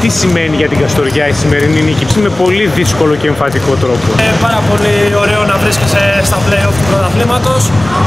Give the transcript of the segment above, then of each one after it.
τι σημαίνει για την Καστοριά η σημερινή νίκη με πολύ δύσκολο και εμφαντικό τρόπο. Ε, πάρα πολύ ωραίο να βρίσκεσαι στα play-off του πρωταθλήματος.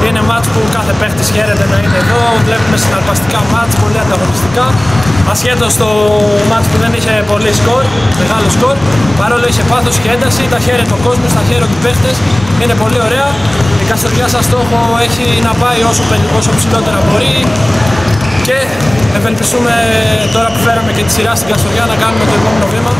Είναι μάτς που κάθε παίχτης χαίρεται να είναι εδώ. Βλέπουμε συναρπαστικά μάτς, πολύ ανταγωνιστικά. Ασχέτως το μάτς που δεν είχε πολύ σκορ, μεγάλο σκορ, παρόλο είχε πάθος και ένταση, τα χαίρεται ο κόσμος, τα χαίρεται οι παίχτες. Είναι πολύ ωραία. Η Καστοριά σαν στόχο έχει να πάει όσο, όσο ψηλότερα μπορεί και ευελπιστούμε τώρα που φέραμε και τη σειρά στην Καστοριά να κάνουμε το επόμενο βήμα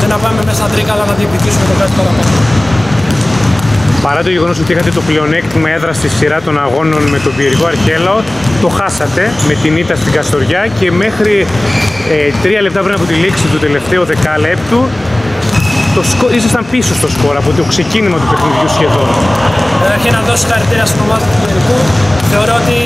και να πάμε μέσα στα τρίκαλα να διεκδικήσουμε το κάτι παραπάνω. Παρά το γεγονός ότι είχατε το πλεονέκτημα έδρας στη σειρά των αγώνων με τον Πιερικό Αρχέλαο, το χάσατε με την ήττα στην Καστοριά και μέχρι ε, τρία λεπτά πριν από τη λήξη του τελευταίου δεκάλεπτου το σκο... ήσασταν πίσω στο σκορ από το ξεκίνημα του παιχνιδιού σχεδόν. Καταρχήν να δώσω χαρακτήρα στην ομάδα του Πιερικού. Θεωρώ ότι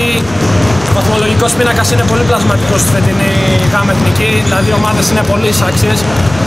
ο βαθμολογικός πίνακας είναι πολύ πλασματικός στη φετινή γάμα εθνική. Τα δύο ομάδες είναι πολύ άξιε.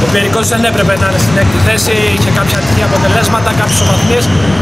Ο Πιερικό δεν έπρεπε να είναι στην έκτη θέση. Είχε κάποια ατυχή αποτελέσματα, κάποιε ομαθμίε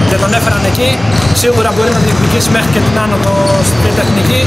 και τον έφεραν εκεί. Σίγουρα μπορεί να διεκδικήσει μέχρι και την άνοδο στην τρίτη εθνική.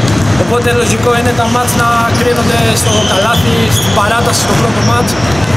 Οπότε λογικό είναι τα μάτς να κρίνονται στο καλάθι, στην παράταση στο πρώτο μάτς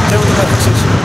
και ούτω καθεξής.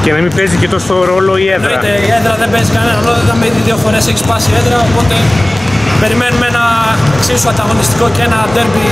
Και να μην παίζει και τόσο ρόλο η έδρα. Εννοείται, η έδρα δεν παίζει κανένα ρόλο, δεν με ήδη δύο φορές έχει σπάσει η έδρα. Οπότε περιμένουμε ένα εξίσου ανταγωνιστικό και ένα ντέρμπι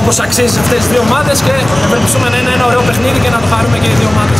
όπως αξίζει σε αυτές τις δύο ομάδες και ευελπιστούμε να είναι ένα ωραίο παιχνίδι και να το χαρούμε και οι δύο ομάδες.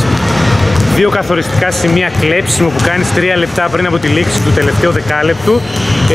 Δύο καθοριστικά σημεία κλέψιμο που κάνεις τρία λεπτά πριν από τη λήξη του τελευταίου δεκάλεπτου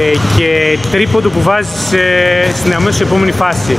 ε, και τρίποντο που βάζεις ε, στην αμέσως επόμενη φάση.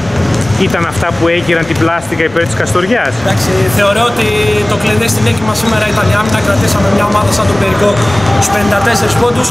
Ήταν αυτά που έγιναν την πλάστικα υπέρ της Καστοριάς. Εντάξει, θεωρώ ότι το κλειδί στην νίκη μας σήμερα ήταν η άμυνα. Κρατήσαμε μια ομάδα σαν τον Περικό στους 54 πόντους.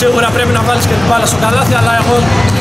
Σίγουρα πρέπει να βάλεις και την μπάλα στο καλάθι, αλλά εγώ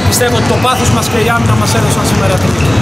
πιστεύω ότι το πάθος μας και η άμυνα μας έδωσαν σήμερα την νίκη.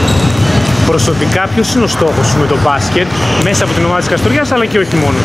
Προσωπικά, ποιος είναι ο στόχος σου με το μπάσκετ μέσα από την ομάδα της Καστοριάς, αλλά και όχι μόνο;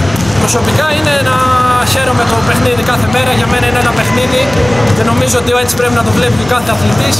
Προσωπικά είναι να χαίρομαι το παιχνίδι κάθε μέρα. Για μένα είναι ένα παιχνίδι και νομίζω ότι έτσι πρέπει να το βλέπει και κάθε αθλητής.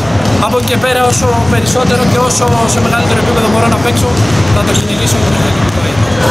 Από εκεί και πέρα, όσο περισσότερο και όσο σε μεγαλύτερο επίπεδο μπορώ να παίξω, θα το κυνηγήσω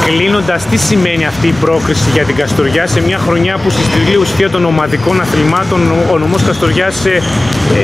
Κλείνοντας, τι σημαίνει αυτή η πρόκριση για την Καστοριά σε μια χρονιά που στη στριλή ουσία των ομαδικών αθλημάτων ο νομός Καστοριάς ε,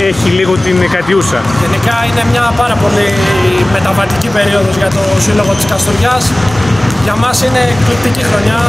έχει λίγο την κατιούσα. Γενικά είναι μια πάρα πολύ μεταβατική περίοδος για το σύλλογο της Καστοριάς. Για μας είναι εκπληκτική χρονιά,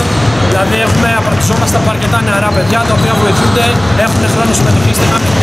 δηλαδή έχουμε απαρτιζόμαστε από αρκετά νεαρά παιδιά τα οποία βοηθούνται, έχουν χρόνο συμμετοχή στην άμυνα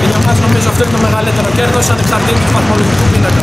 και για μας νομίζω αυτό είναι το μεγαλύτερο κέρδος ανεξαρτήτως του βαθμολογικού πίνακα.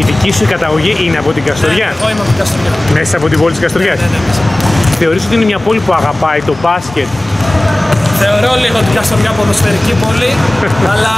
Η δική σου καταγωγή είναι από την Καστοριά; Ναι, εγώ είμαι από την Καστοριά. Μέσα από την πόλη της Καστοριάς. Ναι, ναι, ναι, μέσα. Θεωρείς ότι είναι μια πόλη που αγαπάει το μπάσκετ; Θεωρώ λίγο την Καστοριά ποδοσφαιρική πόλη, αλλά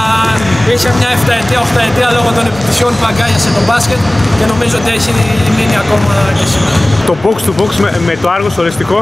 είχε μια 7 8 ετία λόγω των επιτυχιών που αγκάλιασε το μπάσκετ και νομίζω ότι έχει μείνει ακόμα και σήμερα. Το box to box με, με το άργο στο οριστικό.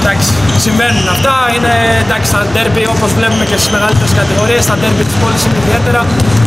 Εντάξει, συμβαίνουν αυτά. Είναι εντάξει, στα ντέρμπι όπως βλέπουμε και στις μεγαλύτερες κατηγορίες. Στα ντέρμπι της πόλης είναι ιδιαίτερα.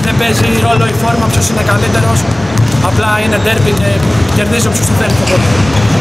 Δεν παίζει ρόλο η φόρμα, ποιος είναι καλύτερος. Απλά είναι ντέρμπι και κερδίζεις όποιος το θέλει το πόδι.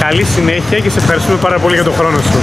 Καλή συνέχεια και σε ευχαριστούμε πάρα πολύ για τον χρόνο σου.